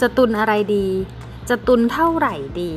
จะตุนอะไรดี จะตุนเท่าไหร่ดี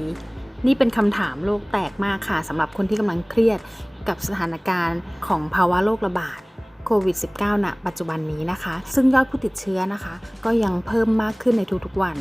นี่เป็นคำถามโลกแตกมากค่ะสำหรับคนที่กำลังเครียดกับสถานการณ์ของภาวะโรคระบาดโควิด -19 ณปัจจุบันนี้นะคะ ซึ่งยอดผู้ติดเชื้อนะคะ ก็ยังเพิ่มมากขึ้นในทุกๆวัน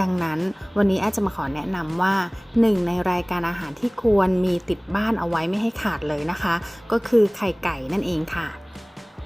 ดังนั้นวันนี้แอดจะมาขอแนะนำว่าหนึ่งในรายการอาหารที่ควรมีติดบ้านเอาไว้ไม่ให้ขาดเลยนะคะ ก็คือไข่ไก่นั่นเองค่ะ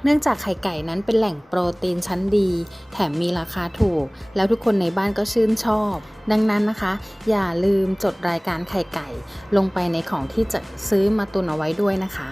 เนื่องจากไข่ไก่นั้นเป็นแหล่งโปรตีนชั้นดี แถมมีราคาถูก แล้วทุกคนในบ้านก็ชื่นชอบ ดังนั้นนะคะ อย่าลืมจดรายการไข่ไก่ ลงไปในของที่จะซื้อมาตุนเอาไว้ด้วยนะคะ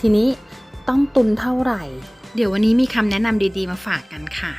ทีนี้ต้องตุนเท่าไหร่ เดี๋ยววันนี้มีคำแนะนำดีๆมาฝากกันค่ะ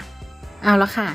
เอาละค่ะ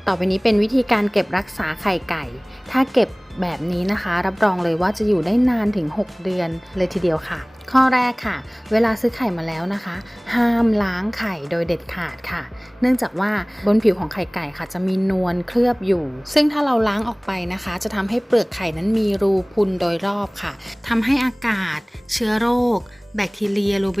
ต่อไปนี้เป็นวิธีการเก็บรักษาไข่ไก่ ถ้าเก็บ แบบนี้นะคะ รับรองเลยว่าจะอยู่ได้นานถึง 6 เดือนเลยทีเดียวค่ะ ข้อแรกค่ะ เวลาซื้อไข่มาแล้วนะคะ ห้ามล้างไข่โดยเด็ดขาดค่ะ เนื่องจากว่าบนผิวของไข่ไก่ค่ะ จะมีนวลเคลือบอยู่ ซึ่งถ้าเราล้างออกไปนะคะ จะทำให้เปลือกไข่นั้นมีรูพุนโดยรอบค่ะทำให้อากาศ เชื้อโรคแบคทีเรียรวมไป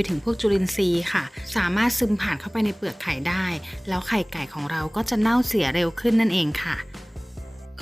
ถึงพวกจุลินทรีย์ค่ะ สามารถซึมผ่านเข้าไปในเปลือกไข่ได้ แล้วไข่ไก่ของเราก็จะเน่าเสียเร็วขึ้นนั่นเองค่ะ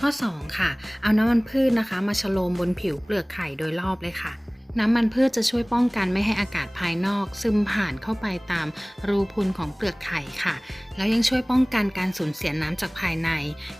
ข้อ 2 ค่ะ เอาน้ำมันพืชนะคะ มาฉโลมบนผิวเปลือกไข่โดยรอบเลยค่ะ น้ำมันพืชจะช่วยป้องกันไม่ให้อากาศภายนอก ซึมผ่านเข้าไปตามรูพุนของเปลือกไข่ค่ะ แล้วยังช่วยป้องกันการสูญเสียน้ำจากภายใน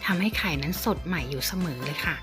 ทำให้ไข่นั้นสดใหม่อยู่เสมอเลยค่ะ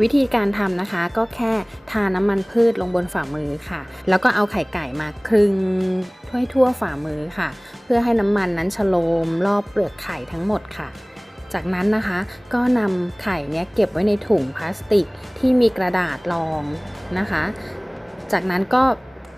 วิธีการทำนะคะก็แค่ทาน้ำมันพืชลงบนฝ่ามือค่ะ แล้วก็เอาไข่ไก่มาคลึงทั่วทั่วฝ่ามือค่ะ เพื่อให้น้ำมันนั้นฉโลมรอบเปลือกไข่ทั้งหมดค่ะ จากนั้นนะคะก็นำไข่เนี้ยเก็บไว้ในถุงพลาสติกที่มีกระดาษรองนะคะ จากนั้นก็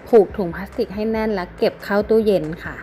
ผูกถุงพลาสติกให้แน่นแล้วเก็บเข้าตู้เย็นค่ะ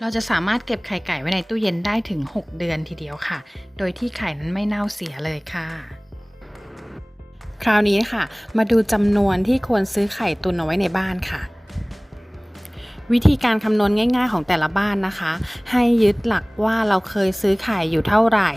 เราจะสามารถเก็บไข่ไก่ไว้ในตู้เย็นได้ถึง 6 เดือนทีเดียวค่ะ โดยที่ไข่นั้นไม่เน่าเสียเลยค่ะคราวนี้ค่ะ มาดูจำนวนที่ควรซื้อไข่ตุนเอาไว้ในบ้านค่ะ วิธีการคำนวณง่าย ๆ ของแต่ละบ้านนะคะ ให้ยึดหลักว่าเราเคยซื้อไข่อยู่เท่าไหร่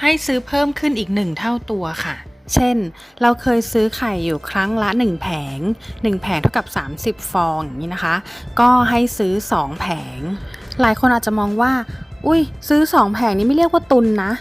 ให้ซื้อเพิ่มขึ้นอีก1เท่าตัวค่ะ เช่น เราเคยซื้อไข่อยู่ครั้งละ 1 แผง 1 แผงเท่ากับ 30 ฟองอย่างนี้นะคะ ก็ให้ซื้อ 2 แผง หลายคนอาจจะมองว่า อุ้ยซื้อ 2 แผงนี้ไม่เรียกว่าตุนนะ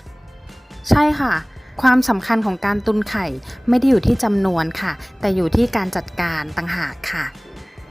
ใช่ค่ะความสำคัญของการตุนไข่ไม่ได้อยู่ที่จำนวนค่ะ แต่อยู่ที่การจัดการต่างหากค่ะ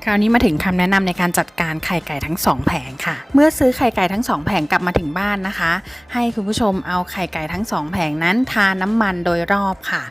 คราวนี้มาถึงคำแนะนำในการจัดการไข่ไก่ทั้งสองแผงค่ะ เมื่อซื้อไข่ไก่ทั้งสองแผงกลับมาถึงบ้านนะคะ ให้คุณผู้ชมเอาไข่ไก่ทั้งสองแผงนั้นทาน้ำมันโดยรอบค่ะ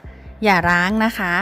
อย่าร้างนะคะ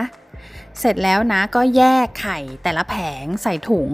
เสร็จแล้วนะก็แยกไข่แต่ละแผงใส่ถุง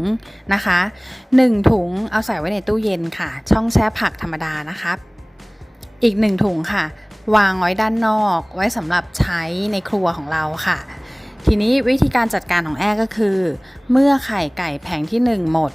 นะคะ 1 ถุงเอาใส่ไว้ในตู้เย็นค่ะ ช่องแช่ผักธรรมดานะคะ อีก 1 ถุงค่ะ วางไว้ด้านนอก ไว้สำหรับใช้ในครัวของเราค่ะ ทีนี้วิธีการจัดการของแอร์ก็คือ เมื่อไข่ไก่แผงที่ 1 หมด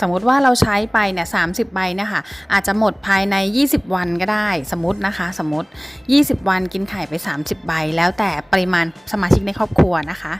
สมมุติว่าเราใช้ไปเนี่ยสาใบเนะคะอาจจะหมดภายใน 20 วันก็ได้ สมมตินะคะ สมมติ 20 วันกินไข่ไป 30 ใบ แล้วแต่ปริมาณสมาชิกในครอบครัวนะคะ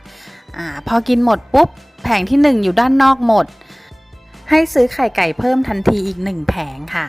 อาพอกินหมดปุ๊บแผงที่ 1 อยู่ด้านนอกหมด ให้ซื้อไข่ไก่เพิ่มทันทีอีก 1 แผงค่ะ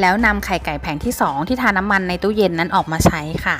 แล้วนำไข่ไก่แผงที่ 2 ที่ทาน้ำมันในตู้เย็นนั้นออกมาใช้ค่ะ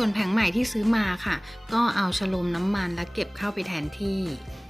ส่วนแผงใหม่ที่ซื้อมาค่ะ ก็เอาฉลมน้ำมันแล้วเก็บเข้าไปแทนที่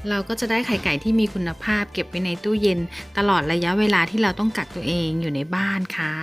เราก็จะได้ไข่ไก่ที่มีคุณภาพ เก็บไว้ในตู้เย็น ตลอดระยะเวลาที่เราต้องกักตัวเองอยู่ในบ้านค่ะ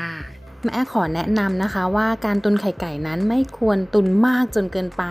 แม่ขอแนะนำนะคะว่าการตุนไข่ไก่นั้นไม่ควรตุนมากจนเกินไป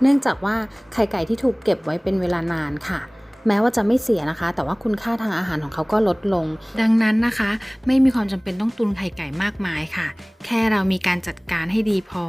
เนื่องจากว่าไข่ไก่ที่ถูกเก็บไว้เป็นเวลานานค่ะ แม้ว่าจะไม่เสียนะคะ แต่ว่าคุณค่าทางอาหารของเขาก็ลดลง ดังนั้นนะคะ ไม่มีความจำเป็นต้องตุนไข่ไก่มากมายค่ะ แค่เรามีการจัดการให้ดีพอ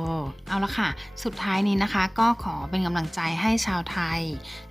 เอาละค่ะ สุดท้ายนี้นะคะ ก็ขอเป็นกำลังใจให้ชาวไทย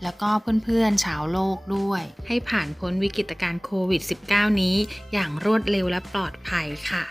แล้วก็เพื่อนๆชาวโลกด้วย ให้ผ่านพ้นวิกฤตการณ์โควิด -19 นี้ อย่างรวดเร็วและปลอดภัยค่ะ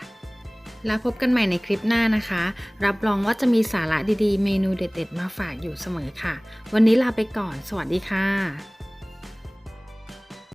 แล้วพบกันใหม่ในคลิปหน้านะคะ รับรองว่าจะมีสาระดีๆ เมนูเด็ด ๆ มาฝากอยู่เสมอค่ะ วันนี้ลาไปก่อน สวัสดีค่ะ